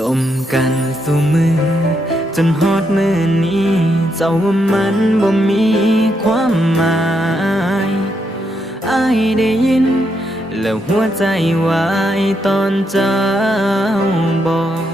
ลมกันสู่มือ จนฮอดมือนี้ เจ้าว่ามันบ่มีความหมายอายได้ยิน แล้วหัวใจวายตอนเจ้าบอก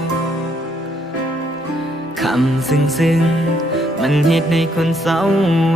คำซึ้งซึ้งๆมันเหตุในคนเศร้า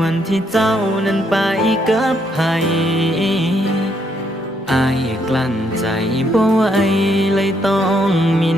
วันที่เจ้านั้นไปกับไผอายกลั้นใจบ่ไหวเลยต้องมี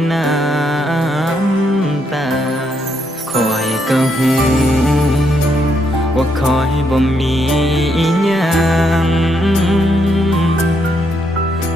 ก็หูว่าคอยบ่มีอิหยัง